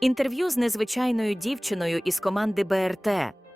Інтерв'ю з незвичайною дівчиною із команди БРТ.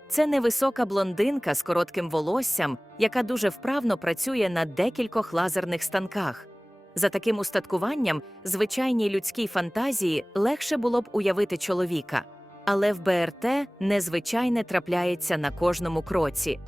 Це невисока блондинка з коротким волоссям, яка дуже вправно працює на декількох лазерних станках. За таким устаткуванням, звичайній людській фантазії легше було б уявити чоловіка. Але в БРТ незвичайне трапляється на кожному кроці.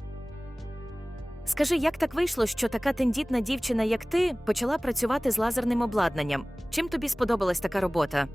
Скажи, як так вийшло, що така тендітна дівчина, як ти, почала працювати з лазерним обладнанням? Чим тобі сподобалась така робота?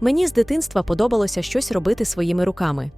Мені з дитинства подобалося щось робити своїми руками.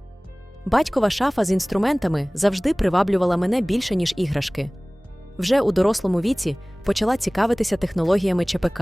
Батькова шафа з інструментами завжди приваблювала мене більше, ніж іграшки. Вже у дорослому віці почала цікавитися технологіями ЧПК.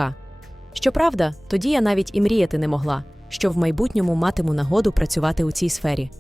Щоправда, тоді я навіть і мріяти не могла, що в майбутньому матиму нагоду працювати у цій сфері.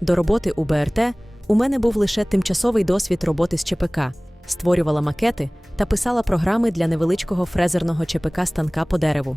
До роботи у БРТ у мене був лише тимчасовий досвід роботи з ЧПК, створювала макети та писала програми для невеличкого фрезерного ЧПК станка по дереву.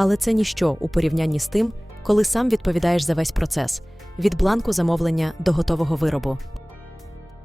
Але це ніщо у порівнянні з тим, коли сам відповідаєш за весь процес від бланку замовлення до готового виробу.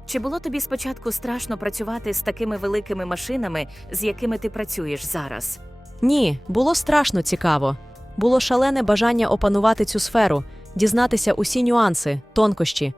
Чи було тобі спочатку страшно працювати з такими великими машинами, з якими ти працюєш зараз? Ні, було страшно цікаво. Було шалене бажання опанувати цю сферу, дізнатися усі нюанси, тонкощі.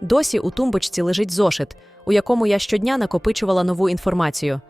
Досі у тумбочці лежить зошит, у якому я щодня накопичувала нову інформацію.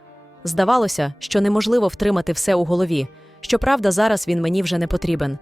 Здавалося, що неможливо втримати все у голові. Щоправда, зараз він мені вже не потрібен.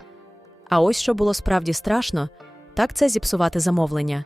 А ось що було справді страшно, так це зіпсувати замовлення.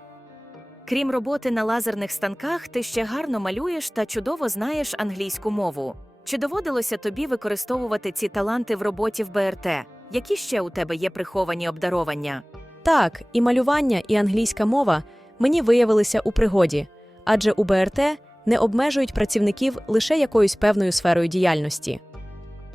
Крім роботи на лазерних станках, ти ще гарно малюєш та чудово знаєш англійську мову. Чи доводилося тобі використовувати ці таланти в роботі в БРТ? Які ще у тебе є приховані обдаровання? Так, і малювання, і англійська мова мені виявилися у пригоді, адже у БРТ не обмежують працівників лише якоюсь певною сферою діяльності.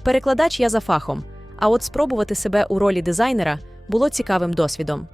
Перекладач я за фахом, а от спробувати себе у ролі дизайнера було цікавим досвідом.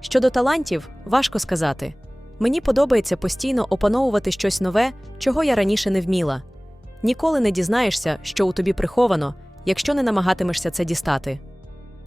Щодо талантів, важко сказати. Мені подобається постійно опановувати щось нове, чого я раніше не вміла. Ніколи не дізнаєшся, що у тобі приховано, якщо не намагатимешся це дістати.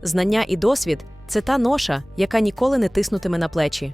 Знання і досвід це та ноша, яка ніколи не тиснутиме на плечі.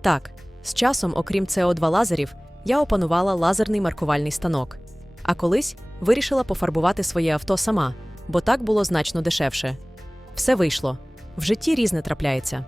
Так, з часом, окрім СО2 лазерів, я опанувала лазерний маркувальний станок. А колись вирішила пофарбувати своє авто сама, бо так було значно дешевше. Все вийшло. В житті різне трапляється.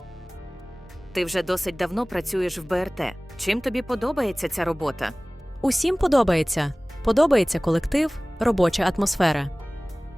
Ти вже досить давно працюєш в БРТ. Чим тобі подобається ця робота? Усім подобається. Подобається колектив, робоча атмосфера.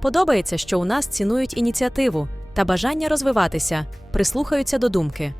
Подобається, що у нас цінують ініціативу та бажання розвиватися, прислухаються до думки.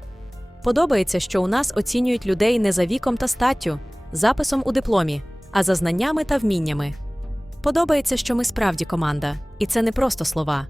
Подобається, що у нас оцінюють людей не за віком та статтю, записом у дипломі, а за знаннями та вміннями. Подобається, що ми справді команда, і це не просто слова.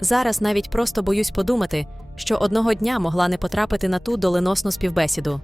Зараз навіть просто боюсь подумати, що одного дня могла не потрапити на ту доленосну співбесіду.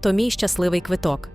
То мій щасливий квиток.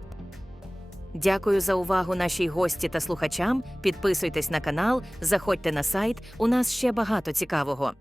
Дякую за увагу нашій гості та слухачам. Підписуйтесь на канал, заходьте на сайт. У нас ще багато цікавого.